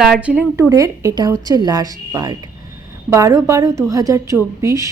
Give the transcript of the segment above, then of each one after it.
দার্জিলিং ট্যুরের এটা হচ্ছে লাস্ট পার্ট। বারো বারো দু হাজার চব্বিশ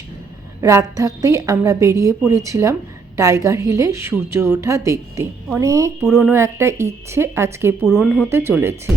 রাত থাকতেই আমরা বেরিয়ে পড়েছিলাম টাইগার হিলে সূর্য ওঠা দেখতে। অনেক পুরনো একটা ইচ্ছে আজকে পূরণ হতে চলেছে।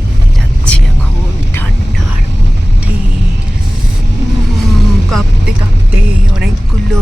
কাঁপতে কাঁপতে অনেকগুলো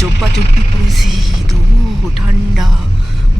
চোপ্পা চুপ্পি পড়েছি তবু ঠান্ডা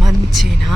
মানছে না।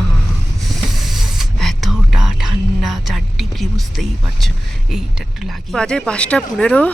চার ডিগ্রি বুঝতেই পারছ। এইটা একটু লাগে বাজে পাঁচটা পনেরো।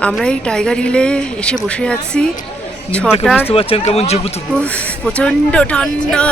আমরা এই টাইগার হিলে এসে বসে আছি। ছটা কেমন প্রচণ্ড ঠান্ডা।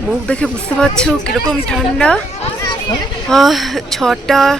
মুখ দেখে বুঝতে পারছ কীরকম ঠান্ডা। আহ, ছটা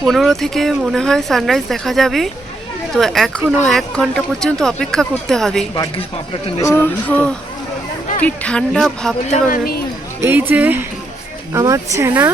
পনেরো থেকে মনে হয় সানরাইজ দেখা যাবে। তো এখনও এক ঘণ্টা পর্যন্ত অপেক্ষা করতে হবে। কি ঠান্ডা ভাবতে পারবে এই যে আমার ছেনা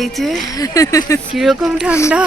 এই যে কীরকম ঠান্ডা?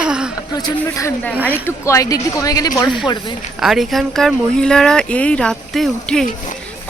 প্রচণ্ড ঠান্ডা। আর একটু কয়েক ডিগ্রি কমে গেলে বরফ পড়বে। আর এখানকার মহিলারা এই রাত্রে উঠে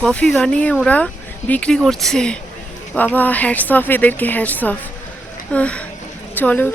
কফি বানিয়ে ওরা বিক্রি করছে। বাবা হ্যাটস অফ এদেরকে হ্যাটস অফ চলো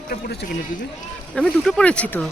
একটা পড়েছে কেন দিদি পড়েছি তো।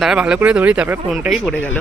দাঁড়া ভালো করে ধরি তারপরে ফোনটাই পড়ে গেল।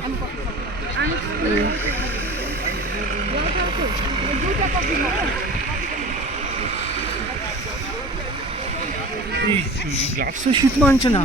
শীত মানছে না।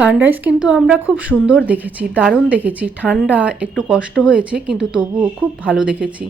সানরাইজ কিন্তু আমরা খুব সুন্দর দেখেছি, দারুণ দেখেছি। ঠান্ডা, একটু কষ্ট হয়েছে, কিন্তু তবুও খুব ভালো দেখেছি।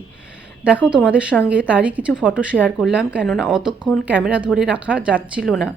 দেখো তোমাদের সঙ্গে তারই কিছু ফটো শেয়ার করলাম, কেননা অতক্ষণ ক্যামেরা ধরে রাখা যাচ্ছিল না।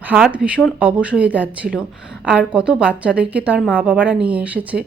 হাত ভীষণ অবশ হয়ে যাচ্ছিল। আর কত বাচ্চাদেরকে তার মা বাবারা নিয়ে এসেছে।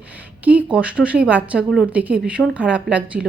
কি কষ্ট সেই বাচ্চাগুলোর দেখে ভীষণ খারাপ লাগছিল।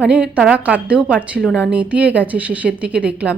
মানে তারা কাঁদতেও পারছিল না, নেতিয়ে গেছে শেষের দিকে দেখলাম।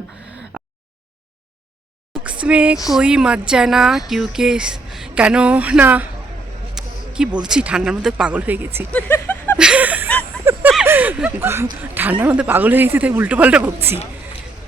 में कोई मत जाना क्योंकि কেন না কি বলছি ঠান্ডার মধ্যে পাগল হয়ে গেছি ঠান্ডার মধ্যে পাগল হয়ে গেছি তাই উল্টো পাল্টা বকছি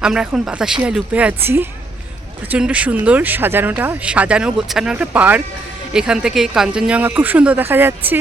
আমরা এখন বাতাসিয়া লুপে আছি প্রচণ্ড সুন্দর সাজানোটা সাজানো গোছানো একটা পার্ক এখান থেকে কাঞ্চনজঙ্ঘা খুব সুন্দর দেখা যাচ্ছে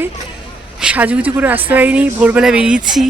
সাজুগুজু করে আসতে পারিনি ভোরবেলা বেরিয়েছি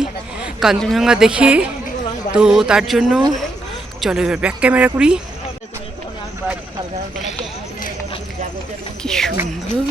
কাঞ্চনজঙ্ঘা দেখে তো তার জন্য চলো এবার ব্যাক ক্যামেরা করি কি সুন্দর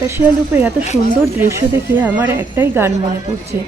রাশিয়া লুপের এত সুন্দর দৃশ্য দেখে আমার একটাই গান মনে পড়ছে।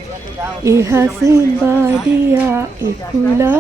এ হাসিন বাদিয়া এ খুলা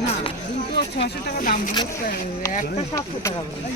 না, দুটো ছশো টাকা দাম বলো একটা সাতশো টাকা বলো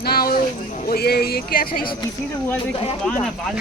না, ও একে আসা কিছু হুয়া না বাদ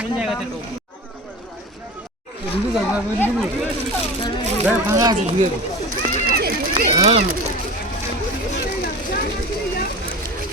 হ্যাঁ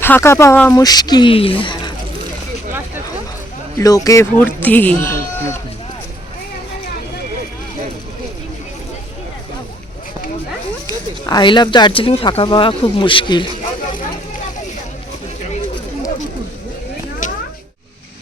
ফাঁকা পাওয়া মুশকিল। লোকে ভর্তি। আই লাভ দার্জিলিং ফাঁকা পাওয়া খুব মুশকিল।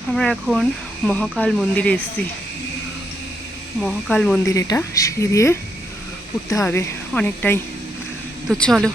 আমরা এখন মহাকাল মন্দিরে এসেছি। মহাকাল মন্দির এটা সিঁড়ি দিয়ে উঠতে হবে অনেকটাই। তো চলো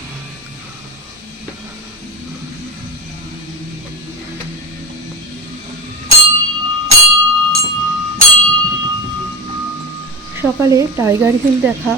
সকালে টাইগার হিল দেখা,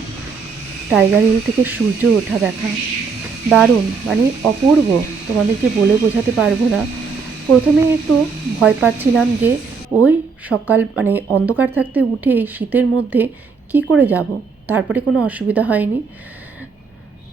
টাইগার হিল থেকে সূর্য ওঠা দেখা। দারুণ মানে অপূর্ব, তোমাদেরকে বলে বোঝাতে পারব না। প্রথমে একটু ভয় পাচ্ছিলাম যে ওই সকাল মানে অন্ধকার থাকতে উঠে এই শীতের মধ্যে কি করে যাব, তারপরে কোনো অসুবিধা হয়নি।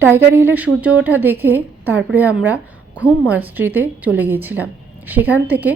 টাইগার হিলে সূর্য ওঠা দেখে তারপরে আমরা ঘুম মনস্ট্রিতে চলে গেছিলাম সেখান থেকে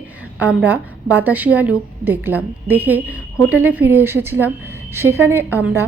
আমরা বাতাসিয়া লুপ দেখলাম। দেখে হোটেলে ফিরে এসেছিলাম। সেখানে আমরা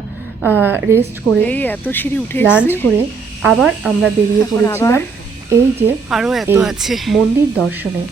রেস্ট করে এত সিঁড়ি উঠে লাঞ্চ করে আবার আমরা বেরিয়ে পড়েছিলাম এই যে আরও এত আছে। মন্দির দর্শনে।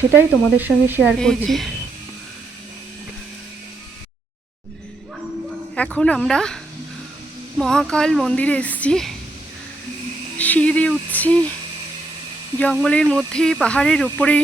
সেটাই তোমাদের সঙ্গে শেয়ার করছি। এখন আমরা মহাকাল মন্দিরে এসেছি। সিঁড়ি দিয়ে উঠছি জঙ্গলের মধ্যে পাহাড়ের ওপরে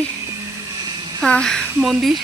আহ, মন্দির।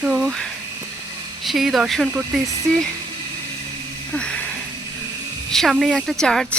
তো সেই দর্শন করতে এসেছি। সামনেই একটা চার্চ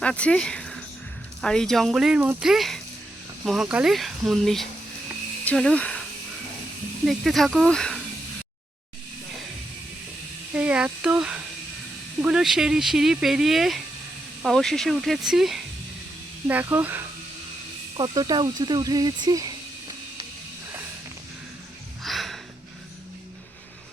আছে আর এই জঙ্গলের মধ্যে মহাকালের মন্দির। চলো, দেখতে থাকো। এই এতগুলো সিঁড়ি সিঁড়ি পেরিয়ে অবশেষে উঠেছি। দেখো, কতটা উঁচুতে উঠে গেছি।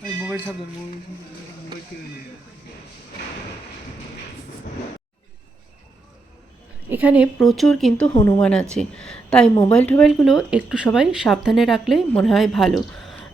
মোবাইল সাবধান মোবাইল মোবাইল কিনে নিয়ে এখানে প্রচুর কিন্তু হনুমান আছে। তাই মোবাইল টোবাইলগুলো একটু সবাই সাবধানে রাখলে মনে হয় ভালো।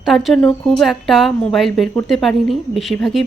তার জন্য খুব একটা মোবাইল বের করতে পারিনি বেশিরভাগই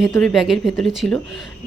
ভেতরে ব্যাগের ভেতরে ছিল।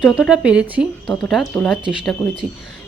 যতটা পেরেছি ততটা তোলার চেষ্টা করেছি।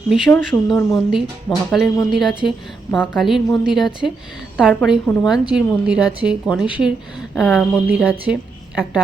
ভীষণ সুন্দর মন্দির মহাকালের মন্দির আছে মা কালীর মন্দির আছে তারপরে হনুমানজির মন্দির আছে গণেশের মন্দির আছে একটা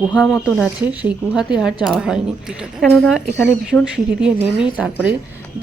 গুহা মতন আছে সেই গুহাতে আর যাওয়া হয়নি। কেননা এখানে ভীষণ সিঁড়ি দিয়ে নেমে তারপরে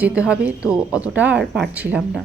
যেতে হবে তো অতটা আর পারছিলাম না।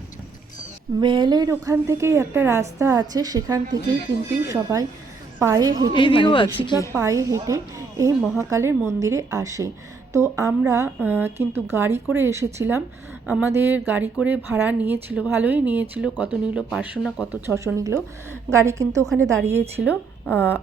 মেলের ওখান থেকেই একটা রাস্তা আছে সেখান থেকেই কিন্তু সবাই পায়ে হেঁটে এদিকেও মানে পায়ে হেঁটে এই মহাকালের মন্দিরে আসে। তো আমরা কিন্তু গাড়ি করে এসেছিলাম। আমাদের গাড়ি করে ভাড়া নিয়েছিল ভালোই নিয়েছিল। কত নিল পাঁচশো না কত ছশো নিল। গাড়ি কিন্তু ওখানে দাঁড়িয়েছিল।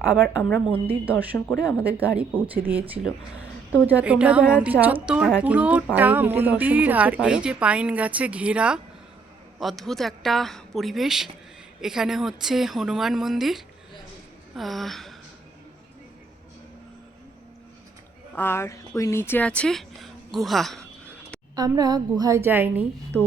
আবার আমরা মন্দির দর্শন করে আমাদের গাড়ি পৌঁছে দিয়েছিল। তো যা তোমরা যারা চাও তারা কিন্তু পায়ে হেঁটে দর্শন করতে এই পারো। যে পাইন গাছে ঘেরা অদ্ভুত একটা পরিবেশ। এখানে হচ্ছে হনুমান মন্দির। আর ওই নিচে আছে গুহা। আমরা গুহায় যাইনি তো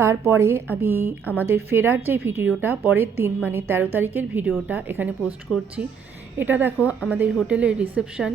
তারপরে আমি আমাদের ফেরার যে ভিডিওটা পরের দিন মানে তেরো তারিখের ভিডিওটা এখানে পোস্ট করছি। এটা দেখো আমাদের হোটেলের রিসেপশন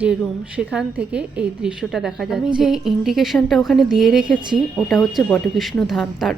যে রুম সেখান থেকে এই দৃশ্যটা দেখা যাচ্ছে। আমি যে ইন্ডিকেশনটা ওখানে দিয়ে রেখেছি ওটা হচ্ছে বটকৃষ্ণ ধাম তার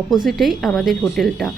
অপোজিটেই আমাদের হোটেলটা।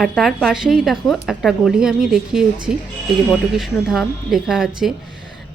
আর তার পাশেই দেখো একটা গলি আমি দেখিয়েছি। এই যে বটকৃষ্ণ ধাম লেখা আছে।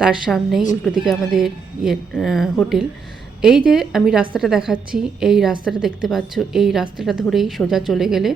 তার সামনেই উল্টো দিকে আমাদের ইয়ে হোটেল। এই যে আমি রাস্তাটা দেখাচ্ছি, এই রাস্তাটা দেখতে পাচ্ছ, এই রাস্তাটা ধরেই সোজা চলে গেলে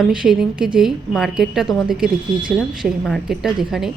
আমি সেই দিনকে যেই মার্কেটটা তোমাদেরকে দেখিয়েছিলাম, সেই মার্কেটটা যেখানে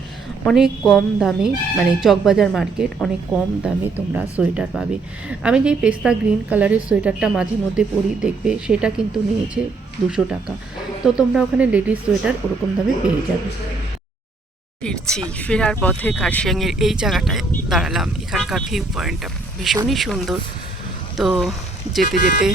অনেক কম দামে মানে চকবাজার মার্কেট, অনেক কম দামে তোমরা সোয়েটার পাবে। আমি যেই পেস্তা গ্রিন কালারের সোয়েটারটা মাঝে মধ্যে পরি, দেখবে সেটা কিন্তু নিয়েছে দুশো টাকা। তো তোমরা ওখানে লেডিস সোয়েটার ওরকম দামে পেয়ে যাবে। ফিরছি, ফেরার পথে কার্শিয়াংয়ের এই জায়গাটায় দাঁড়ালাম। এখানকার ভিউ পয়েন্টটা ভীষণই সুন্দর। তো যেতে যেতে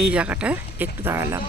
এই জায়গাটায় একটু দাঁড়ালাম।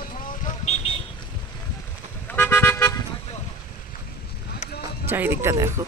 চারিদিকটা দেখো।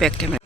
ব্যাক ক্যামেরা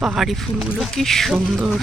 পাহাড়ি ফুলগুলো কি সুন্দর।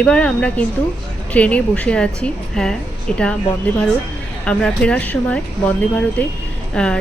এবার আমরা কিন্তু ট্রেনে বসে আছি। হ্যাঁ এটা বন্দে ভারত। আমরা ফেরার সময় বন্দে ভারতে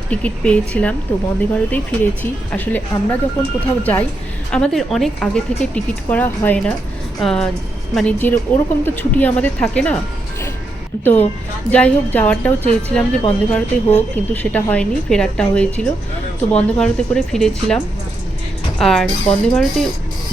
টিকিট পেয়েছিলাম। তো বন্দে ভারতেই ফিরেছি। আসলে আমরা যখন কোথাও যাই, আমাদের অনেক আগে থেকে টিকিট করা হয় না। মানে যে ওরকম তো ছুটি আমাদের থাকে না। তো যাই হোক, যাওয়ারটাও চেয়েছিলাম যে বন্দে ভারতে হোক, কিন্তু সেটা হয়নি, ফেরারটা হয়েছিল। তো বন্দে ভারতে করে ফিরেছিলাম। আর বন্দে ভারতে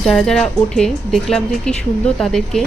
যারা যারা ওঠে, দেখলাম যে কি সুন্দর তাদেরকে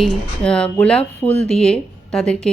এই গোলাপ ফুল দিয়ে তাদেরকে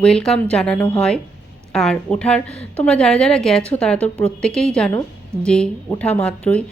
ওয়েলকাম জানানো হয়। আর ওঠার, তোমরা যারা যারা গেছো, তারা তো প্রত্যেকেই জানো যে ওঠা মাত্রই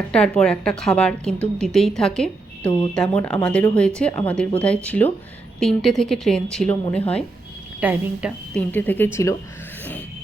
একটার পর একটা খাবার কিন্তু দিতেই থাকে। তো তেমন আমাদেরও হয়েছে, আমাদের বোধহয় ছিল, তিনটে থেকে ট্রেন ছিল মনে হয় টাইমিংটা তিনটে থেকে ছিল।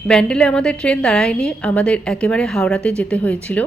ব্যান্ডেলে আমাদের ট্রেন দাঁড়ায়নি, আমাদের একেবারে হাওড়াতে যেতে হয়েছিল।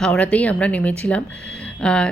হাওড়াতেই আমরা নেমেছিলাম।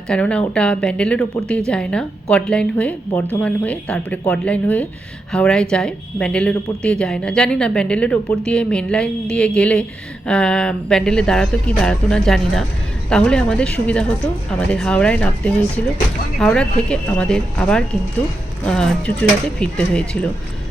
কেননা ওটা ব্যান্ডেলের ওপর দিয়ে যায় না কডলাইন হয়ে, বর্ধমান হয়ে, তারপরে কডলাইন হয়ে হাওড়ায় যায়, ব্যান্ডেলের ওপর দিয়ে যায় না। জানি না ব্যান্ডেলের ওপর দিয়ে মেন লাইন দিয়ে গেলে ব্যান্ডেলে দাঁড়াতো কি দাঁড়াতো না জানি না। তাহলে আমাদের সুবিধা হতো, আমাদের হাওড়ায় নামতে হয়েছিল। হাওড়ার থেকে আমাদের আবার কিন্তু চুচুড়াতে ফিরতে হয়েছিল।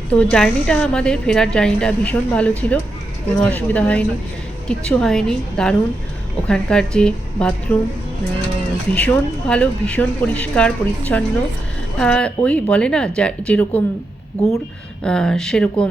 তো জার্নিটা, আমাদের ফেরার জার্নিটা ভীষণ ভালো ছিল, কোনো অসুবিধা হয়নি, কিচ্ছু হয়নি, দারুণ। ওখানকার যে বাথরুম ভীষণ ভালো, ভীষণ পরিষ্কার, পরিচ্ছন্ন। ওই বলে না, যা, যেরকম গুড় সেরকম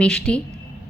মিষ্টি।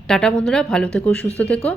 টাটা বন্ধুরা, ভালো থেকো, সুস্থ থেকো।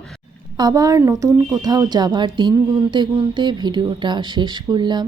আবার নতুন কোথাও যাবার দিন গুনতে গুনতে ভিডিওটা শেষ করলাম।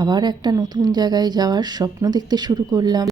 আবার একটা নতুন জায়গায় যাওয়ার স্বপ্ন দেখতে শুরু করলাম।